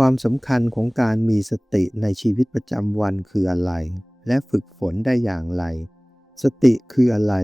ความสำคัญของการมีสติในชีวิตประจำวันคืออะไร และฝึกฝนได้อย่างไร สติคืออะไร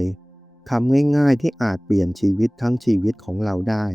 คำง่ายๆที่อาจเปลี่ยนชีวิตทั้งชีวิตของเราได้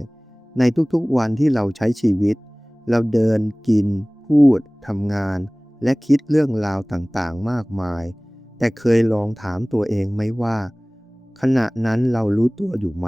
ในทุกๆวันที่เราใช้ชีวิต เราเดินกิน พูดทำงาน และคิดเรื่องราวต่างๆมากมาย แต่เคยลองถามตัวเองไหมว่า ขณะนั้นเรารู้ตัวอยู่ไหม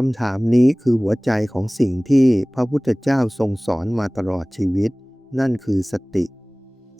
คำถามนี้คือหัวใจของสิ่งที่พระพุทธเจ้าทรงสอนมาตลอดชีวิต นั่นคือสติ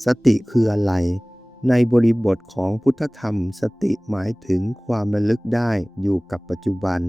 สติคืออะไร ในบริบทของพุทธธรรม สติหมายถึงความระลึกได้อยู่กับปัจจุบัน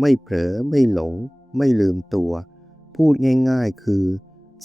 ไม่เผลอไม่หลง ไม่ลืมตัว พูดง่ายๆ คือ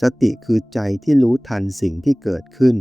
สติคือใจที่รู้ทันสิ่งที่เกิดขึ้น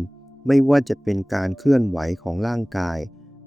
ไม่ว่าจะเป็นการเคลื่อนไหวของร่างกาย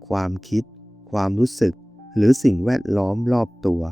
ความคิด ความรู้สึก หรือสิ่งแวดล้อมรอบตัว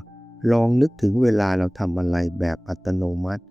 ลองนึกถึงเวลาเราทำอะไรแบบอัตโนมัติ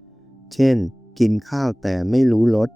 เช่น กินข้าวแต่ไม่รู้รส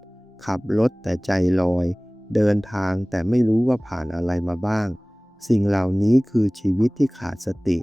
ขับรถแต่ใจลอย เดินทางแต่ไม่รู้ว่าผ่านอะไรมาบ้าง สิ่งเหล่านี้คือชีวิตที่ขาดสติ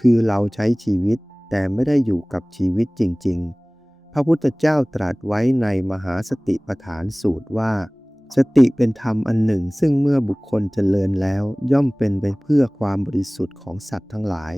คือเราใช้ชีวิตแต่ไม่ได้อยู่กับชีวิตจริง ๆ พระพุทธเจ้าตรัสไว้ในมหาสติปัฏฐานสูตรว่า สติเป็นธรรมอันหนึ่ง ซึ่งเมื่อบุคคลเจริญแล้วย่อมเป็นไปเพื่อความบริสุทธิ์ของสัตว์ทั้งหลาย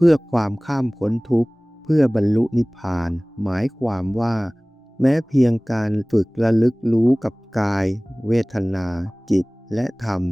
เพื่อความข้ามพ้นทุกข์ เพื่อบรรลุนิพพาน หมายความว่า แม้เพียงการฝึกระลึกรู้กับกาย เวทนา จิตและธรรม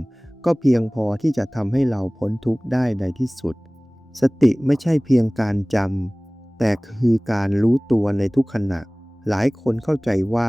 ก็เพียงพอที่จะทำให้เราพ้นทุกข์ได้ในที่สุด สติไม่ใช่เพียงการจำแต่คือการรู้ตัวในทุกขณะ หลายคนเข้าใจว่า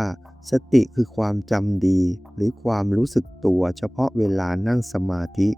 สติคือความจำดี หรือความรู้สึกตัวเฉพาะเวลานั่งสมาธิ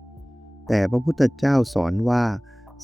แต่พระพุทธเจ้าสอนว่า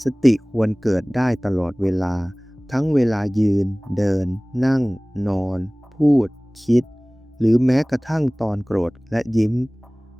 สติควรเกิดได้ตลอดเวลา ทั้งเวลายืน เดิน นั่ง นอน พูด คิด หรือแม้กระทั่งตอนโกรธและยิ้ม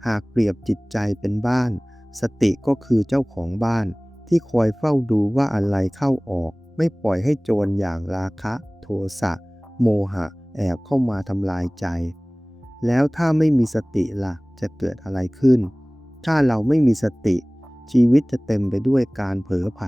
หากเปรียบจิตใจเป็นบ้าน สติก็คือเจ้าของบ้าน ที่คอยเฝ้าดูว่าอะไรเข้าออก ไม่ปล่อยให้โจรอย่างราคะ โทสะ โมหะ แอบเข้ามาทำลายใจ แล้วถ้าไม่มีสติล่ะจะเกิดอะไรขึ้น ถ้าเราไม่มีสติ ชีวิตจะเต็มไปด้วยการเผลอไผ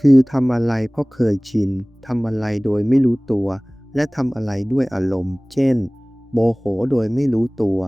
คือทำอะไรเพราะเคยชินทำอะไรโดยไม่รู้ตัว และทำอะไรด้วยอารมณ์ เช่น โมโหโดยไม่รู้ตัว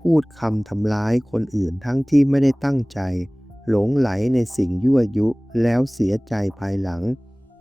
พูดคำทำร้ายคนอื่นทั้งที่ไม่ได้ตั้งใจ หลงไหลในสิ่งยั่วยุแล้วเสียใจภายหลัง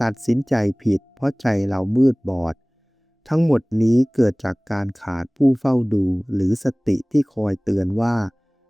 ตัดสินใจผิด เพราะใจเรามืดบอด ทั้งหมดนี้เกิดจากการขาดผู้เฝ้าดูหรือสติที่คอยเตือนว่า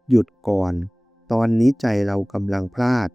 หยุดก่อน ตอนนี้ใจเรากำลังพลาด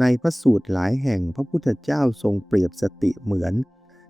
ในพระสูตรหลายแห่งพระพุทธเจ้าทรงเปรียบสติเหมือน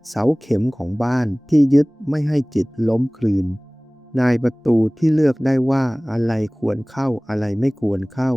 เสาเข็มของบ้านที่ยึดไม่ให้จิตล้มคลืน นายประตูที่เลือกได้ว่าอะไรควรเข้าอะไรไม่ควรเข้า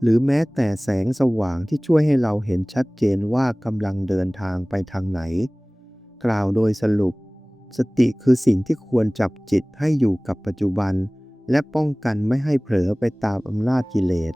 หรือแม้แต่แสงสว่างที่ช่วยให้เราเห็นชัดเจนว่ากำลังเดินทางไปทางไหน กล่าวโดยสรุป สติคือสิ่งที่ควรจับจิตให้อยู่กับปัจจุบัน และป้องกันไม่ให้เผลอไปตามอำนาจกิเลส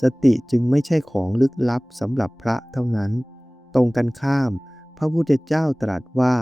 สติจึงไม่ใช่ของลึกลับสำหรับพระเท่านั้น ตรงกันข้าม พระพุทธเจ้าตรัสว่า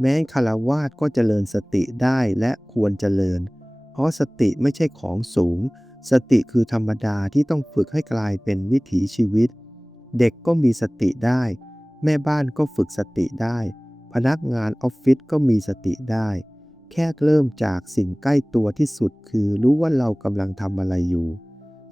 แม้คารวาสก็เจริญสติได้และควรเจริญ เพราะสติไม่ใช่ของสูง สติคือธรรมดาที่ต้องฝึกให้กลายเป็นวิถีชีวิต เด็กก็มีสติได้ แม่บ้านก็ฝึกสติได้ พนักงานออฟฟิศก็มีสติได้ แค่เริ่มจากสิ่งใกล้ตัวที่สุดคือรู้ว่าเรากำลังทำอะไรอยู่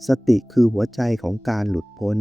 สติคือหัวใจของการหลุดพ้น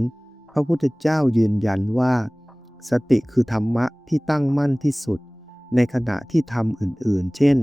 พระพุทธเจ้ายืนยันว่า สติคือธรรมะที่ตั้งมั่นที่สุด ในขณะที่ทำอื่นๆ เช่น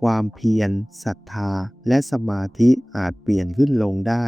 ความเพียรศรัทธา และสมาธิอาจเปลี่ยนขึ้นลงได้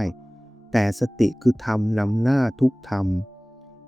แต่สติคือธรรมนำหน้าทุกธรรม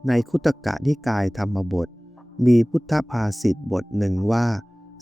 ในคุตกะนิกายธรรมบท มีพุทธภาษิตบทหนึ่งว่า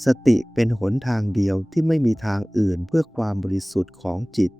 สติเป็นหนทางเดียวที่ไม่มีทางอื่นเพื่อความบริสุทธิ์ของจิต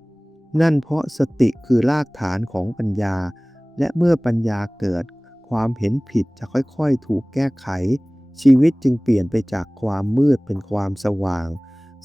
นั่นเพราะสติคือรากฐานของปัญญา และเมื่อปัญญาเกิด ความเห็นผิดจะค่อยๆ ถูกแก้ไข ชีวิตจึงเปลี่ยนไปจากความมืดเป็นความสว่าง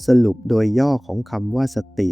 สรุปโดยย่อของคำว่าสติ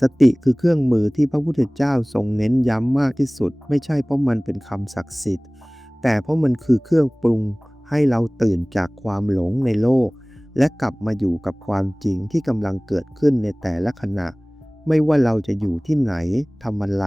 สติคือเครื่องมือที่พระพุทธเจ้าทรงเน้นย้ำมากที่สุด ไม่ใช่เพราะมันเป็นคำศักดิ์สิทธิ์ แต่เพราะมันคือเครื่องปรุงให้เราตื่นจากความหลงในโลก และกลับมาอยู่กับความจริงที่กำลังเกิดขึ้นในแต่ละขณะ ไม่ว่าเราจะอยู่ที่ไหนทำอะไร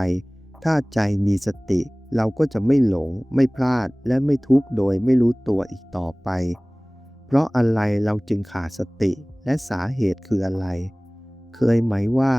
ถ้าใจมีสติ เราก็จะไม่หลง ไม่พลาด และไม่ทุกข์โดยไม่รู้ตัวอีกต่อไป เพราะอะไรเราจึงขาดสติและสาเหตุคืออะไร เคยไหมว่า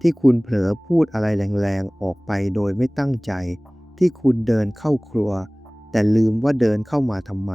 ที่คุณเผลอพูดอะไรแรงๆ ออกไปโดยไม่ตั้งใจ ที่คุณเดินเข้าครัว แต่ลืมว่าเดินเข้ามาทำไม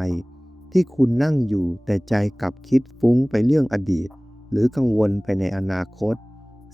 ที่คุณนั่งอยู่แต่ใจกลับคิดฟุ้งไปเรื่องอดีต หรือกังวลไปในอนาคต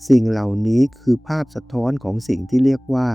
สิ่งเหล่านี้คือภาพสะท้อนของสิ่งที่เรียกว่า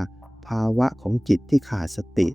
ภาวะของจิตที่ขาดสติ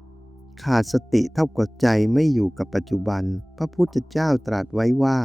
ขาดสติเท่ากับใจไม่อยู่กับปัจจุบัน พระพุทธเจ้าตรัสไว้ว่า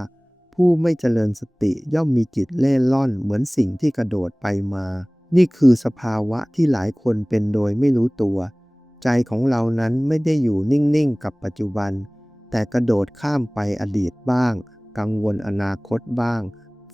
ผู้ไม่เจริญสติย่อมมีจิตเล่ร่อนเหมือนสิ่งที่กระโดดไปมา นี่คือสภาวะที่หลายคนเป็นโดยไม่รู้ตัว ใจของเรานั้นไม่ได้อยู่นิ่งๆ กับปัจจุบัน แต่กระโดดข้ามไปอดีตบ้าง กังวลอนาคตบ้าง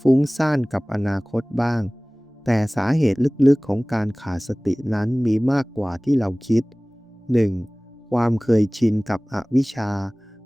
ฟุ้งซ่านกับอนาคตบ้าง แต่สาเหตุลึกๆของการขาดสตินั้นมีมากกว่าที่เราคิด 1. ความเคยชินกับอวิชชา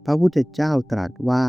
พระพุทธเจ้าตรัสว่า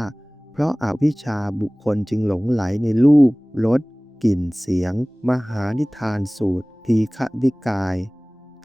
เพราะอาวิชชาบุคคลจึงหลงไหลในรูปรสกลิ่นเสียง มหานิทานสูตร ทีฆนิกาย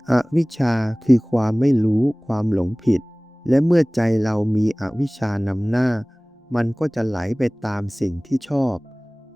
อวิชชาคือความไม่รู้ความหลงผิด และเมื่อใจเรามีอวิชชานำหน้า มันก็จะไหลไปตามสิ่งที่ชอบ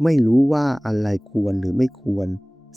ไม่รู้ว่าอะไรควรหรือไม่ควร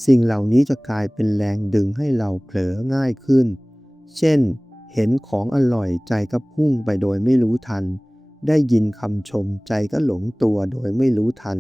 สิ่งเหล่านี้จะกลายเป็นแรงดึงให้เราเผลอง่ายขึ้น เช่น เห็นของอร่อยใจก็พุ่งไปโดยไม่รู้ทัน ได้ยินคำชมใจก็หลงตัวโดยไม่รู้ทัน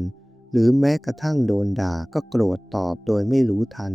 หรือแม้กระทั่งโดนด่าก็โกรธตอบโดยไม่รู้ทัน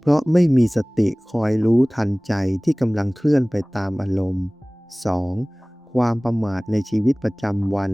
เพราะไม่มีสติคอยรู้ทันใจที่กำลังเคลื่อนไปตามอารมณ์ 2. ความประมาทในชีวิตประจำวัน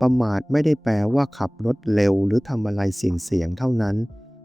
ประมาทไม่ได้แปลว่าขับรถเร็วหรือทำอะไรเสี่ยงๆเท่านั้น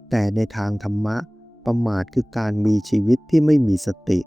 แต่ในทางธรรมะ ประมาทคือการมีชีวิตที่ไม่มีสติ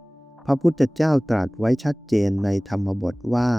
พระพุทธเจ้าตรัสไว้ชัดเจนในธรรมบทว่า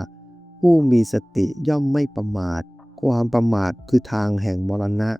ผู้มีสติย่อมไม่ประมาท ความประมาทคือทางแห่งมรณะ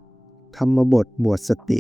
ธรรมบทหมวดสติ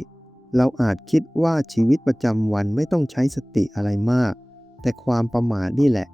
เราอาจคิดว่าชีวิตประจำวันไม่ต้องใช้สติอะไรมาก แต่ความประมาทนี่แหละ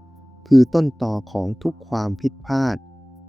คือต้นต่อของทุกความผิดพลาด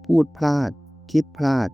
พูดพลาด คิดพลาด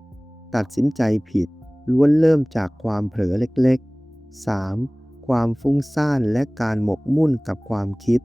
ตัดสินใจผิด ล้วนเริ่มจากความเผลอเล็กๆ 3. ความฟุ้งซ่านและการหมกมุ่นกับความคิด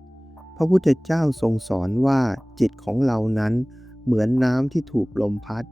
พระพุทธเจ้าทรงสอนว่าจิตของเรานั้น เหมือนน้ำที่ถูกลมพัด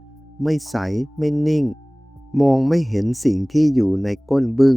ไม่ใสไม่นิ่ง มองไม่เห็นสิ่งที่อยู่ในก้นบึ้ง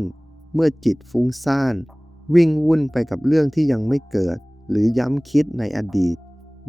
เมื่อจิตฟุ้งซ่าน วิ่งวุ่นไปกับเรื่องที่ยังไม่เกิด หรือย้ำคิดในอดีต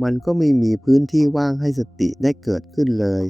มันก็ไม่มีพื้นที่ว่างให้สติได้เกิดขึ้นเลย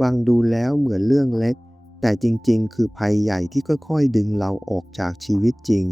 วางดูแล้วเหมือนเรื่องเล็ก แต่จริงๆ คือภัยใหญ่ที่ค่อยๆ ดึงเราออกจากชีวิตจริง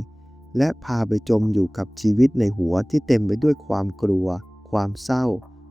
และพาไปจมอยู่กับชีวิตในหัวที่เต็มไปด้วยความกลัว ความเศร้า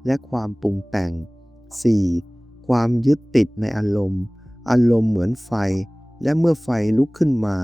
และความปรุงแต่ง 4. ความยึดติดในอารมณ์ อารมณ์เหมือนไฟ และเมื่อไฟลุกขึ้นมา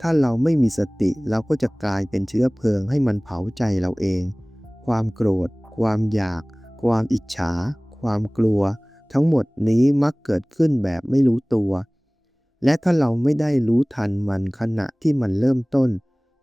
ถ้าเราไม่มีสติเราก็จะกลายเป็นเชื้อเพลิงให้มันเผาใจเราเอง ความโกรธ ความอยาก ความอิจฉา ความกลัว ทั้งหมดนี้มักเกิดขึ้นแบบไม่รู้ตัว และถ้าเราไม่ได้รู้ทันมันขณะที่มันเริ่มต้น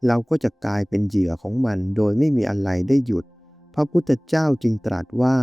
เราก็จะกลายเป็นเหยื่อของมันโดยไม่มีอะไรได้หยุด พระพุทธเจ้าจึงตรัสว่า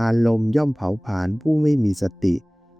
อารมณ์ย่อมเผาผลาญผู้ไม่มีสติ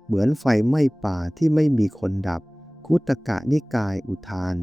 เหมือนไฟไหม้ป่าที่ไม่มีคนดับ คุตกะนิกายอุทาน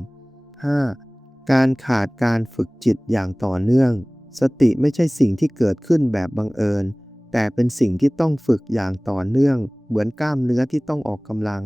5. การขาดการฝึกจิตอย่างต่อเนื่อง สติไม่ใช่สิ่งที่เกิดขึ้นแบบบังเอิญ แต่เป็นสิ่งที่ต้องฝึกอย่างต่อเนื่อง เหมือนกล้ามเนื้อที่ต้องออกกำลัง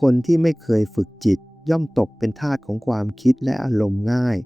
คนที่ไม่เคยฝึกจิตย่อมตกเป็นทาสของความคิดและอารมณ์ง่าย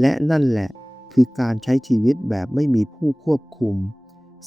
และนั่นแหละคือการใช้ชีวิตแบบไม่มีผู้ควบคุม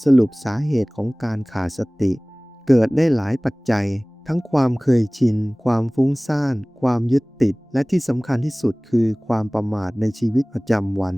สรุปสาเหตุของการขาดสติ เกิดได้หลายปัจจัย ทั้งความเคยชิน ความฟุ้งซ่าน ความยึดติด และที่สำคัญที่สุดคือความประมาทในชีวิตประจำวัน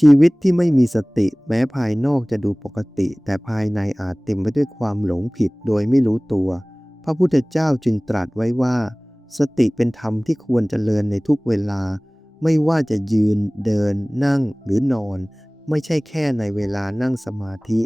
ชีวิตที่ไม่มีสติแม้ภายนอกจะดูปกติ แต่ภายในอาจเต็มไปด้วยความหลงผิดโดยไม่รู้ตัว พระพุทธเจ้าจึงตรัสไว้ว่า สติเป็นธรรมที่ควรเจริญในทุกเวลา ไม่ว่าจะยืน เดิน นั่งหรือนอน ไม่ใช่แค่ในเวลานั่งสมาธิ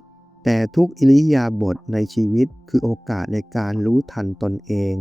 แต่ทุกอิริยาบถในชีวิตคือโอกาสในการรู้ทันตนเอง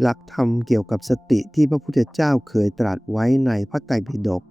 หลักธรรมเกี่ยวกับสติที่พระพุทธเจ้าเคยตรัสไว้ในพระไตรปิฎก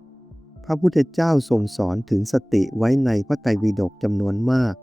พระพุทธเจ้าทรงสอนถึงสติไว้ในพระไตรปิฎกจำนวนมาก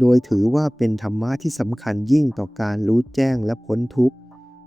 โดยถือว่าเป็นธรรมะที่สำคัญยิ่งต่อการรู้แจ้งและพ้นทุกข์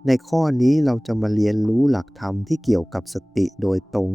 ในข้อนี้เราจะมาเรียนรู้หลักธรรมที่เกี่ยวกับสติโดยตรง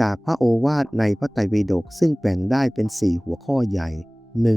จากพระโอวาทในพระไตรปิฎกซึ่งแบ่งได้เป็น 4 หัวข้อใหญ่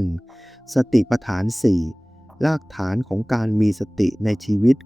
1. สติปัฏฐาน 4 รากฐานของการมีสติในชีวิต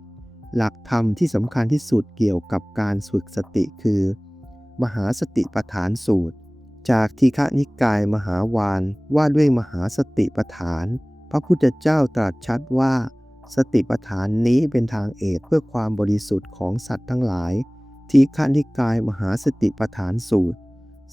หลักธรรมที่สำคัญที่สุดเกี่ยวกับการฝึกสติคือ มหาสติปัฏฐานสูตร จากทีฆนิกายมหาวานว่าด้วยมหาสติปัฏฐาน พระพุทธเจ้าตรัสชัดว่า สติปัฏฐานนี้เป็นทางเอกเพื่อความบริสุทธิ์ของสัตว์ทั้งหลาย ทีฆนิกายมหาสติปัฏฐานสูตร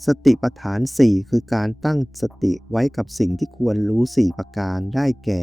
สติปัฏฐาน 4 คือการตั้งสติไว้กับสิ่งที่ควรรู้ 4 ประการได้แก่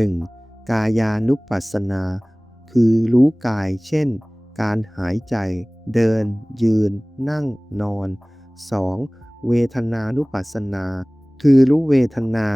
1. กายานุปัสสนา คือรู้กายเช่น การหายใจ เดิน ยืน นั่งนอน 2. เวทนานุปัสสนา คือรู้เวทนา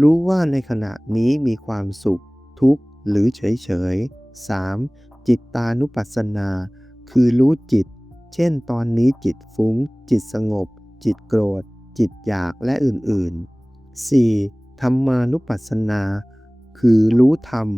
รู้ว่าในขณะนี้มีความสุข ทุกข์หรือเฉยเฉย 3. จิตตานุปัสสนา คือรู้จิต เช่น ตอนนี้จิตฟุ้ง จิตสงบ จิตโกรธ จิตอยากและอื่นๆ 4. ธรรมานุปัสสนา คือรู้ธรรม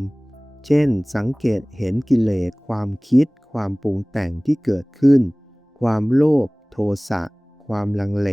เช่น สังเกตเห็นกิเลสความคิด ความปรุงแต่งที่เกิดขึ้น ความโลภโทสะ ความลังเล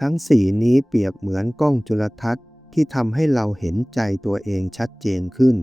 ทั้งสี่นี้เปรียบเหมือนกล้องจุลทรรศน์ที่ทำให้เราเห็นใจตัวเองชัดเจนขึ้น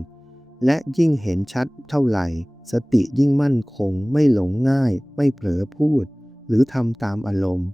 และยิ่งเห็นชัดเท่าไหร่ สติยิ่งมั่นคงไม่หลงง่าย ไม่เผลอพูด หรือทำตามอารมณ์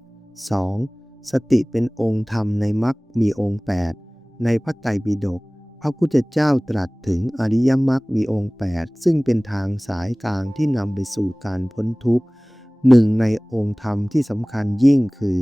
2. สติเป็นองค์ธรรมในมรรคมีองค์ 8 ในพระไตรปิฎกพระพุทธเจ้าตรัสถึงอริยมรรคมีองค์ 8 ซึ่งเป็นทางสายกลางที่นำไปสู่การพ้นทุกข์ หนึ่งในองค์ธรรมที่สำคัญยิ่งคือ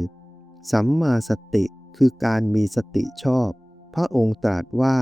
สัมมาสติคือการมีสติชอบ พระองค์ตรัสว่า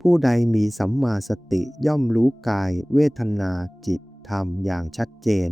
ผู้ใดมีสัมมาสติย่อมรู้กาย เวทนาจิตธรรมอย่างชัดเจน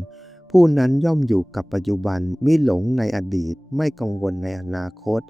ผู้นั้นย่อมอยู่กับปัจจุบันไม่หลงในอดีตไม่กังวลในอนาคต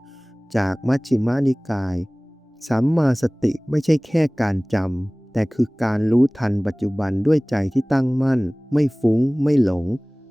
จากมัชฌิมานิกาย สัมมาสติไม่ใช่แค่การจำแต่คือการรู้ทันปัจจุบันด้วยใจที่ตั้งมั่น ไม่ฟุ้งไม่หลง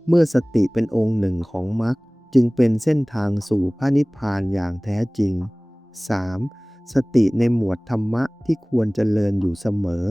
เมื่อสติเป็นองค์หนึ่งของมรรคจึงเป็นเส้นทางสู่พระนิพพานอย่างแท้จริง 3. สติในหมวดธรรมะที่ควรเจริญอยู่เสมอ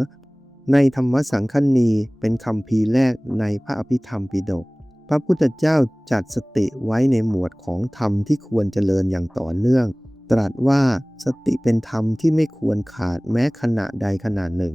ในธรรมสังคณีเป็นคำพีแรกในพระอภิธรรมปิฎกพระพุทธเจ้าจัดสติไว้ในหมวดของธรรมที่ควรเจริญอย่างต่อเนื่อง ตรัสว่าสติเป็นธรรมที่ไม่ควรขาดแม้ขณะใดขณะหนึ่ง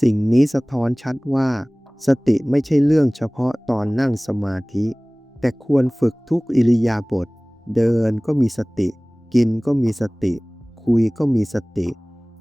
สิ่งนี้สะท้อนชัดว่า สติไม่ใช่เรื่องเฉพาะตอนนั่งสมาธิ แต่ควรฝึกทุกอิริยาบถเดินก็มีสติ กินก็มีสติ คุยก็มีสติ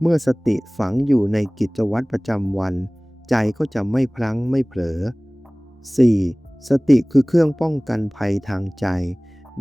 เมื่อสติฝังอยู่ในกิจวัตรประจำวัน ใจก็จะไม่พลั้งไม่เผลอ 4. สติคือเครื่องป้องกันภัยทางใจ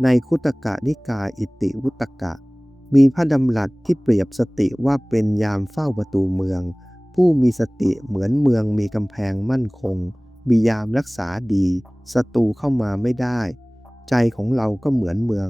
ในคุตกะนิกาอิติวุตกะ มีพระดำรัสที่เปรียบสติว่าเป็นยามเฝ้าประตูเมือง ผู้มีสติเหมือนเมืองมีกำแพงมั่นคง มียามรักษาดี ศัตรูเข้ามาไม่ได้ ใจของเราก็เหมือนเมือง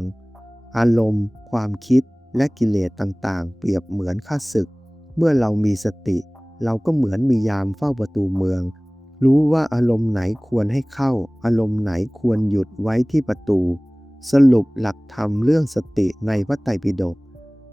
อารมณ์ ความคิดและกิเลสต่างๆ เปรียบเหมือนข้าศึก เมื่อเรามีสติ เราก็เหมือนมียามเฝ้าประตูเมือง รู้ว่าอารมณ์ไหนควรให้เข้า อารมณ์ไหนควรหยุดไว้ที่ประตู สรุปหลักธรรมเรื่องสติในพระไตรปิฎก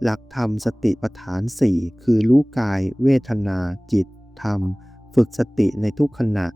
หลักธรรมสติปัฏฐาน 4 คือรู้กาย เวทนา จิต ธรรม ฝึกสติในทุกขณะ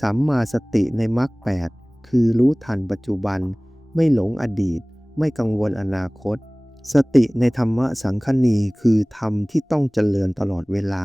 สัมมาสติในมรรคแปดคือรู้ทันปัจจุบัน ไม่หลงอดีต ไม่กังวลอนาคต สติในธรรมะสังคณีคือธรรมที่ต้องเจริญตลอดเวลา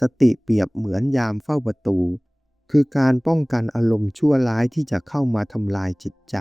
สติเปรียบเหมือนยามเฝ้าประตู คือการป้องกันอารมณ์ชั่วร้ายที่จะเข้ามาทำลายจิตใจ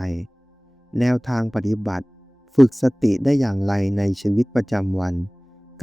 แนวทางปฏิบัติ ฝึกสติได้อย่างไรในชีวิตประจำวัน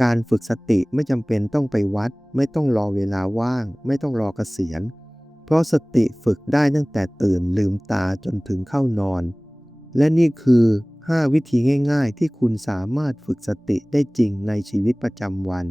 การฝึกสติไม่จำเป็นต้องไปวัด ไม่ต้องรอเวลาว่าง ไม่ต้องรอเกษียณ เพราะสติฝึกได้ตั้งแต่ตื่นลืมตาจนถึงเข้านอน และนี่คือ 5 วิธีง่าย ๆ ที่คุณสามารถฝึกสติได้จริงในชีวิตประจำวัน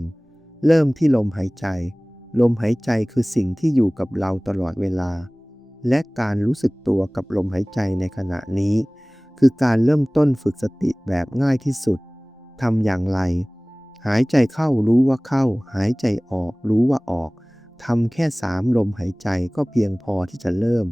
1. เริ่มที่ลมหายใจ ลมหายใจคือสิ่งที่อยู่กับเราตลอดเวลา และการรู้สึกตัวกับลมหายใจในขณะนี้ คือการเริ่มต้นฝึกสติแบบง่ายที่สุดทำอย่างไร หายใจเข้ารู้ว่าเข้า หายใจออกรู้ว่าออกทำแค่สามลมหายใจก็เพียงพอที่จะเริ่ม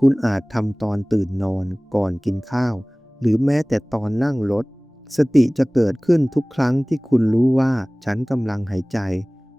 คุณอาจทำตอนตื่นนอนก่อนกินข้าว หรือแม้แต่ตอนนั่งรถ สติจะเกิดขึ้นทุกครั้งที่คุณรู้ว่าฉันกำลังหายใจ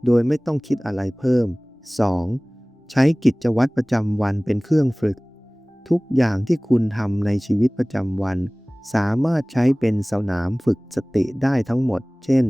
โดยไม่ต้องคิดอะไรเพิ่ม 2. ใช้กิจวัตรประจำวันเป็นเครื่องฝึก ทุกอย่างที่คุณทำในชีวิตประจำวัน สามารถใช้เป็นสนามฝึกสติได้ทั้งหมด เช่น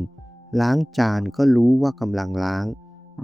ล้างจานก็รู้ว่ากำลังล้าง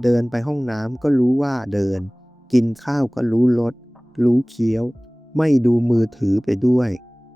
เดินไปห้องน้ำก็รู้ว่าเดิน กินข้าวก็รู้รสรู้เคี้ยว ไม่ดูมือถือไปด้วย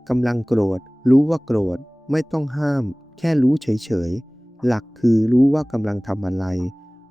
กำลังโกรธ รู้ว่าโกรธ ไม่ต้องห้าม แค่รู้เฉยๆ หลักคือรู้ว่ากำลังทำอะไร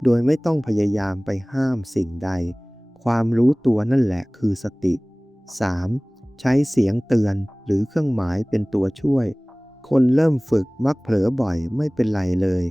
โดยไม่ต้องพยายามไปห้ามสิ่งใด ความรู้ตัวนั่นแหละคือสติ 3. ใช้เสียงเตือนหรือเครื่องหมายเป็นตัวช่วย คนเริ่มฝึกมักเผลอบ่อยไม่เป็นไรเลย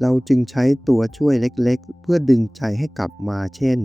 เราจึงใช้ตัวช่วยเล็กๆ เพื่อดึงใจให้กลับมาเช่น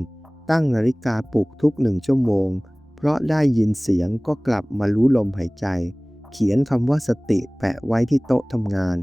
ตั้งนาฬิกาปลุกทุกหนึ่งชั่วโมง เพราะได้ยินเสียงก็กลับมารู้ลมหายใจ เขียนคำว่าสติแปะไว้ที่โต๊ะทำงาน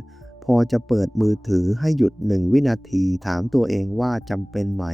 พอจะเปิดมือถือให้หยุดหนึ่งวินาทีถามตัวเองว่าจำเป็นไหม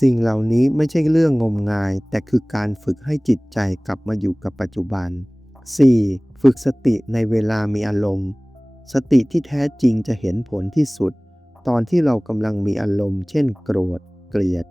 สิ่งเหล่านี้ไม่ใช่เรื่องงมงาย แต่คือการฝึกให้จิตใจกลับมาอยู่กับปัจจุบัน 4. ฝึกสติในเวลามีอารมณ์ สติที่แท้จริงจะเห็นผลที่สุด ตอนที่เรากำลังมีอารมณ์ เช่น โกรธ เกลียด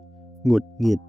หงุดหงิด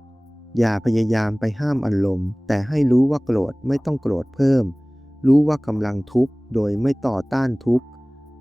อย่าพยายามไปห้ามอารมณ์ แต่ให้รู้ว่าโกรธไม่ต้องโกรธเพิ่ม รู้ว่ากำลังทุกข์โดยไม่ต่อต้านทุกข์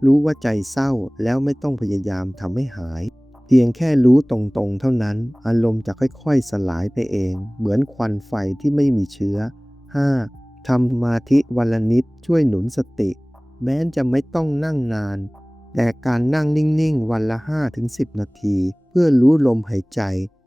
รู้ว่าใจเศร้าแล้วไม่ต้องพยายามทำให้หาย เพียงแค่รู้ตรงๆ เท่านั้น อารมณ์จะค่อยๆ สลายไปเอง เหมือนควันไฟที่ไม่มีเชื้อ 5. ทำสมาธิวันละนิดช่วยหนุนสติ แม้จะไม่ต้องนั่งนาน แต่การนั่งนิ่งๆ วันละ 5-10 นาที เพื่อรู้ลมหายใจ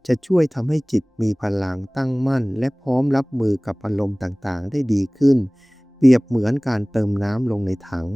จะช่วยทำให้จิตมีพลังตั้งมั่น และพร้อมรับมือกับอารมณ์ต่างๆ ได้ดีขึ้น เปรียบเหมือนการเติมน้ำลงในถัง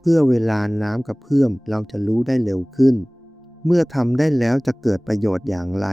เพื่อเวลาน้ำกระเพื่อมเราจะรู้ได้เร็วขึ้น เมื่อทำได้แล้วจะเกิดประโยชน์อย่างไร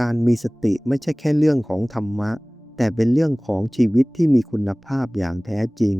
การมีสติไม่ใช่แค่เรื่องของธรรมะ แต่เป็นเรื่องของชีวิตที่มีคุณภาพอย่างแท้จริง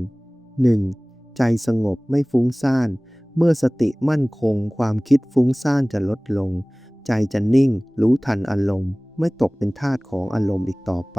1. ใจสงบไม่ฟุ้งซ่าน เมื่อสติมั่นคง ความคิดฟุ้งซ่านจะลดลง ใจจะนิ่ง รู้ทันอารมณ์ ไม่ตกเป็นทาสของอารมณ์อีกต่อไป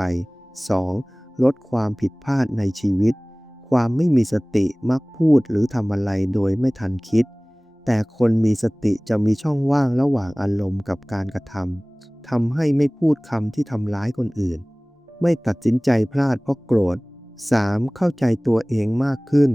2. ลดความผิดพลาดในชีวิต ความไม่มีสติมักพูดหรือทำอะไรโดยไม่ทันคิด แต่คนมีสติจะมีช่องว่างระหว่างอารมณ์กับการกระทำทำให้ไม่พูดคำที่ทำร้ายคนอื่น ไม่ตัดสินใจพลาดเพราะโกรธ 3. เข้าใจตัวเองมากขึ้น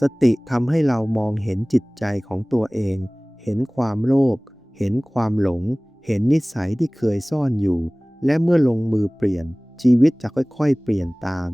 สติทำให้เรามองเห็นจิตใจของตัวเอง เห็นความโลภเห็นความหลง เห็นนิสัยที่เคยซ่อนอยู่ และเมื่อลงมือเปลี่ยน ชีวิตจะค่อยๆ เปลี่ยนตาม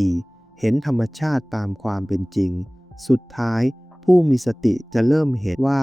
4. เห็นธรรมชาติตามความเป็นจริง สุดท้าย ผู้มีสติจะเริ่มเห็นว่า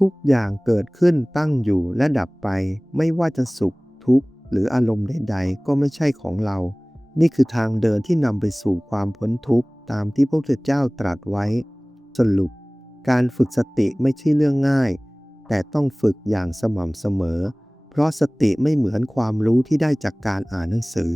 ทุกอย่างเกิดขึ้นตั้งอยู่และดับไป ไม่ว่าจะสุขทุกข์ หรืออารมณ์ใดๆ ก็ไม่ใช่ของเรา นี่คือทางเดินที่นำไปสู่ความพ้นทุกข์ตามที่พระพุทธเจ้าตรัสไว้ สรุป การฝึกสติไม่ใช่เรื่องง่าย แต่ต้องฝึกอย่างสม่ำเสมอ เพราะสติไม่เหมือนความรู้ที่ได้จากการอ่านหนังสือ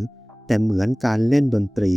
แต่เหมือนการเล่นดนตรี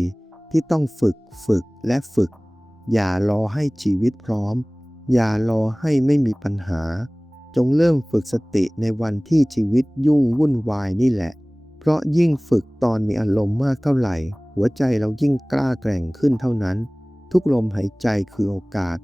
ที่ต้องฝึกฝึกและฝึก อย่ารอให้ชีวิตพร้อม อย่ารอให้ไม่มีปัญหา จงเริ่มฝึกสติในวันที่ชีวิตยุ่งวุ่นวายนี่แหละ เพราะยิ่งฝึกตอนมีอารมณ์มากเท่าไหร่ หัวใจเรายิ่งกล้าแกร่งขึ้นเท่านั้น ทุกลมหายใจคือโอกาส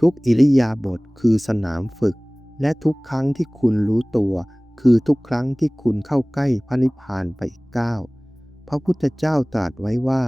ทุกอิริยาบถคือสนามฝึก และทุกครั้งที่คุณรู้ตัว คือทุกครั้งที่คุณเข้าใกล้พระนิพพานไปอีกก้าวพระพุทธเจ้าตรัสไว้ว่า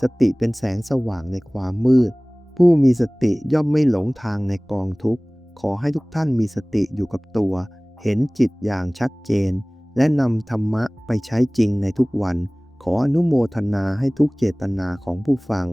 สติเป็นแสงสว่างในความมืด ผู้มีสติย่อมไม่หลงทางในกองทุกข์ ขอให้ทุกท่านมีสติอยู่กับตัว เห็นจิตอย่างชัดเจน และนำธรรมะไปใช้จริงในทุกวัน ขออนุโมทนาให้ทุกเจตนาของผู้ฟัง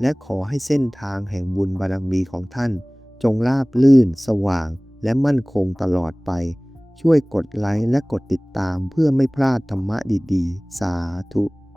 และขอให้เส้นทางแห่งบุญบารมีของท่าน จงราบลื่น สว่าง และมั่นคงตลอดไป ช่วยกดไลค์และกดติดตามเพื่อไม่พลาดธรรมะดีๆ สาธุ